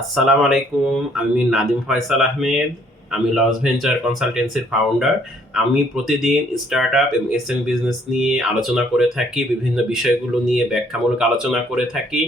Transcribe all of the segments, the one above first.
আসসালামু আলাইকুম, আমি নাদিম ফয়সাল আহমেদ, আমি লস ভেঞ্চার কনসালটেন্সির ফাউন্ডার আমি প্রতিদিন স্টার্ট আপ এবং এস বিজনেস নিয়ে আলোচনা করে থাকি, বিভিন্ন বিষয়গুলো নিয়ে ব্যাখ্যামূলক আলোচনা করে থাকি।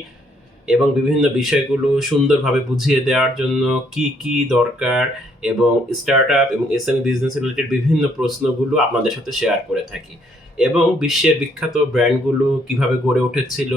এবং বিভিন্ন বিষয়গুলো সুন্দরভাবে বুঝিয়ে দেওয়ার জন্য কি কি দরকার এবং স্টার্ট আপ এবং এস এম বিজনেস রিলেটেড বিভিন্ন প্রশ্নগুলো আপনাদের সাথে শেয়ার করে থাকি। এবং বিশ্বের বিখ্যাত ব্র্যান্ডগুলো কীভাবে গড়ে উঠেছিল,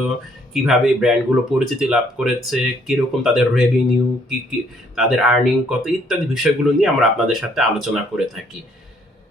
কীভাবে ব্র্যান্ডগুলো পরিচিতি লাভ করেছে, কীরকম তাদের রেভিনিউ কি কি তাদের আর্নিং কত, ইত্যাদি বিষয়গুলো নিয়ে আমরা আপনাদের সাথে আলোচনা করে থাকি।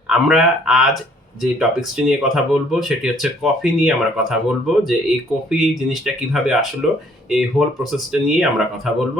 আমরা আজ যে টপিক্সটি নিয়ে কথা বলব, সেটি হচ্ছে কফি নিয়ে আমরা কথা বলব, যে এই কফি জিনিসটা কীভাবে আসলো, এই হোল প্রসেসটা নিয়ে আমরা কথা বলব।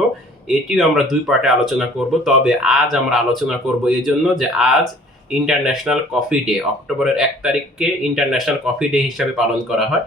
এটিও আমরা দুই পার্টে আলোচনা করব, তবে আজ আমরা আলোচনা করব এই জন্য যে আজ ইন্টারন্যাশনাল কফি ডে অক্টোবরের এক তারিখকে ইন্টারন্যাশনাল কফি ডে হিসাবে পালন করা হয়।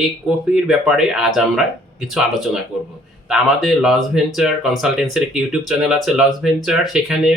এই কফির ব্যাপারে আজ আমরা কিছু আলোচনা করব। তা আমাদের লস ভেঞ্চার কনসালটেন্সির একটি ইউটিউব চ্যানেল আছে লস ভেঞ্চার সেখানে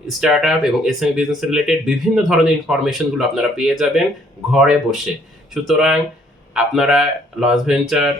স্টার্ট আপ এবং এস এম বিজনেস রিলেটেড বিভিন্ন ধরনের ইনফরমেশনগুলো আপনারা পেয়ে যাবেন ঘরে বসে। সুতরাং আপনারা লস ভেঞ্চার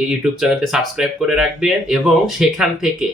এই ইউটিউব চ্যানেলটি সাবস্ক্রাইব করে রাখবেন এবং সেখান থেকে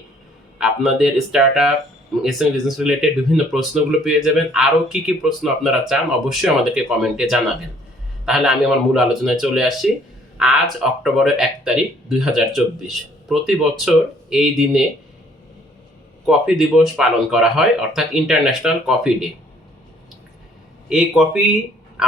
আপনাদের start up S M business related বিভিন্ন প্রশ্নগুলো পেয়ে যাবেন। আরও কি কি প্রশ্ন আপনারা চান অবশ্যই আমাদেরকে কমেন্টে জানাবেন। তাহলে আমি আমার মূল আলোচনায় চলে আসি। আজ অক্টোবরের এক তারিখ দুই হাজার চব্বিশ। প্রতি বছর এই দিনে কফি দিবস পালন করা হয়, অর্থাৎ ইন্টারন্যাশনাল কফি ডে এই কফি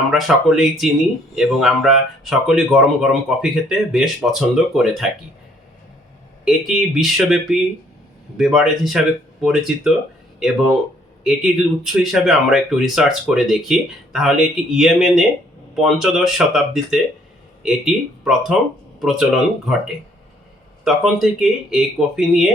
আমরা সকলেই চিনি এবং আমরা সকলেই গরম গরম কফি খেতে বেশ পছন্দ করে থাকি। এটি বিশ্বব্যাপী বেভারেজ হিসাবে পরিচিত এবং এটির উৎস হিসাবে আমরা একটু রিসার্চ করে দেখি। তাহলে এটি ইয়েমেনে পঞ্চদশ শতাব্দীতে এটি প্রথম প্রচলন ঘটে। তখন থেকেই এই কফি নিয়ে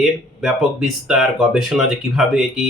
এর ব্যাপক বিস্তার গবেষণা যে কীভাবে এটি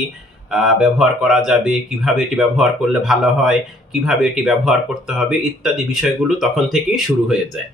ব্যবহার করা যাবে, কীভাবে এটি ব্যবহার করলে ভালো হয়, কীভাবে এটি ব্যবহার করতে হবে ইত্যাদি বিষয়গুলো তখন থেকেই শুরু হয়ে যায়।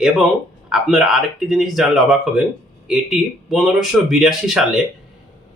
এবং আপনারা আরেকটি জিনিস জানলে অবাক হবেন, এটি পনেরোশো বিরাশি সালে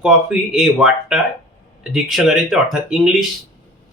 কফি এই ওয়ার্ডটা ডিকশনারিতে অর্থাৎ ইংলিশ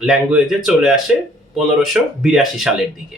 ল্যাঙ্গুয়েজে চলে আসে পনেরোশো বিরাশি সালের দিকে।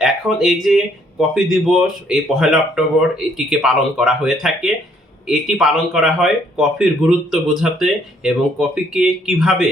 এখন এই যে কফি দিবস, এই পহেলা অক্টোবর এটিকে পালন করা হয়ে থাকে এটি পালন করা হয় কফির গুরুত্ব বোঝাতে এবং কফিকে কীভাবে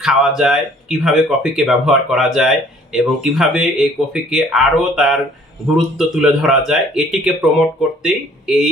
খাওয়া যায়, কীভাবে কফিকে ব্যবহার করা যায় এবং কীভাবে এই কফিকে আরও তার গুরুত্ব তুলে ধরা যায়, এটিকে প্রমোট করতেই এই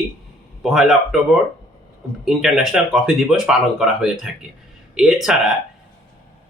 পহেলা অক্টোবর ইন্টারন্যাশনাল কফি দিবস পালন করা হয়ে থাকে। এছাড়া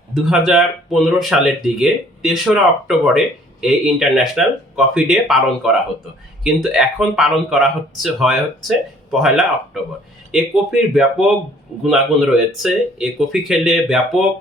দু হাজার পনেরো সালের দিকে তেসরা অক্টোবরে এই ইন্টারন্যাশনাল কফি ডে পালন করা হতো। কিন্তু এখন পালন করা হচ্ছে, হয় হচ্ছে পহেলা অক্টোবর। এ কফির ব্যাপক গুণাগুণ রয়েছে। এ কফি খেলে ব্যাপক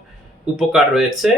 উপকার রয়েছে।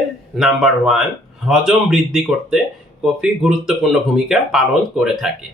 নাম্বার ওয়ান হজম বৃদ্ধি করতে কফি গুরুত্বপূর্ণ ভূমিকা পালন করে থাকে।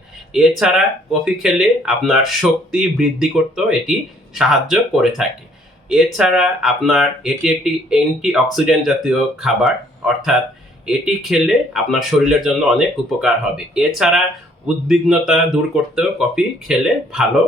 এছাড়া কফি খেলে আপনার শক্তি বৃদ্ধি করতেও এটি সাহায্য করে থাকে। এছাড়া আপনার এটি একটি অ্যান্টি অক্সিডেন্ট জাতীয় খাবার, অর্থাৎ এটি খেলে আপনার শরীরের জন্য অনেক উপকার হবে। এছাড়া উদ্বিগ্নতা দূর করতেও কফি খেলে ভালো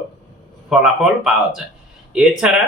ফলাফল পাওয়া যায়। এছাড়া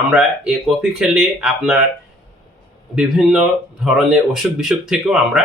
আমরা এ কফি খেলে আপনার বিভিন্ন ধরনের অসুখ বিসুখ থেকেও আমরা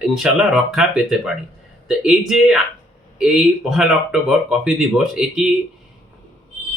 ইনশাল্লাহ রক্ষা পেতে পারি। তো এই যে এই পহেলা অক্টোবর কফি দিবস, এটি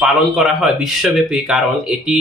পালন করা হয় বিশ্বব্যাপী কারণ এটি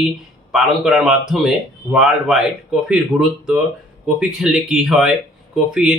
পালন করার মাধ্যমে ওয়ার্ল্ড ওয়াইড কফির গুরুত্ব, কফি খেলে কি হয়, কফির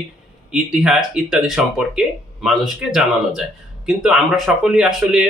ইতিহাস ইত্যাদি সম্পর্কে মানুষকে জানানো যায়। কিন্তু আমরা সকলেই আসলে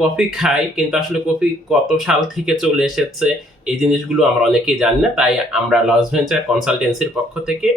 কফি খাই, কিন্তু আসলে কফি কত সাল থেকে চলে এসেছে, এই জিনিসগুলো আমরা অনেকেই জানি না। তাই আমরা লস ভেঞ্চার কনসালটেন্সির পক্ষ থেকে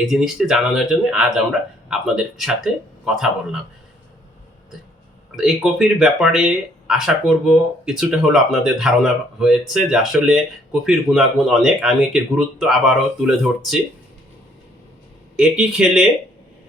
এই জিনিসটি জানানোর জন্য আজ আমরা আপনাদের সাথে কথা বললাম। এই কফির ব্যাপারে আশা করব কিছুটা হলো আপনাদের ধারণা হয়েছে যে আসলে কফির গুণাগুণ অনেক। আমি এটির গুরুত্ব আবারও তুলে ধরছি। এটি খেলে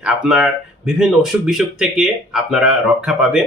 আপনার বিভিন্ন অসুখ বিসুখ থেকে আপনারা রক্ষা পাবেন।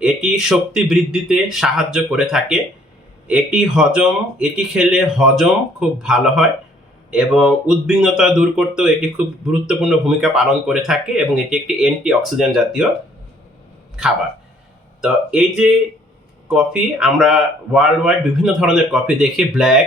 এটি শক্তি বৃদ্ধিতে সাহায্য করে থাকে। এটি হজম, এটি খেলে হজম খুব ভালো হয় এবং উদ্বিগ্নতা দূর করতেও এটি খুব গুরুত্বপূর্ণ ভূমিকা পালন করে থাকে এবং এটি একটি অ্যান্টি অক্সিডেন্ট জাতীয় খাবার। তো এই যে কফি, আমরা ওয়ার্ল্ড ওয়াইড বিভিন্ন ধরনের কফি দেখি ব্ল্যাক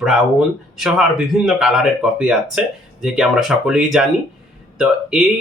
ব্রাউন সহ আর বিভিন্ন কালারের কফি আছে, যেটি আমরা সকলেই জানি। তো এই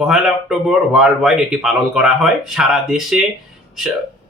পহেলা অক্টোবর ওয়ার্ল্ড ওয়াইড এটি পালন করা হয়। সারা দেশে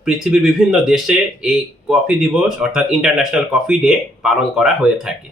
পৃথিবীর বিভিন্ন দেশে এই কফি দিবস, অর্থাৎ ইন্টারন্যাশনাল কফি ডে পালন করা হয়ে থাকে।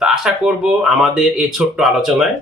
তা আশা করব আমাদের এই ছোট্ট আলোচনায়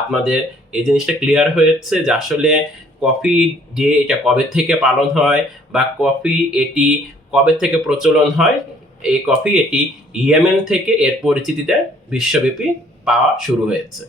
আপনাদের এই জিনিসটা ক্লিয়ার হয়েছে যে আসলে কফি ডে এটা কবে থেকে পালন হয় বা কফি এটি কবে থেকে প্রচলন হয়? এই কফি এটি ইয়েমেন থেকে এর পরিচিতিটা বিশ্বব্যাপী পাওয়া শুরু হয়েছে।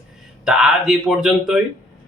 তা আজ এই পর্যন্তই।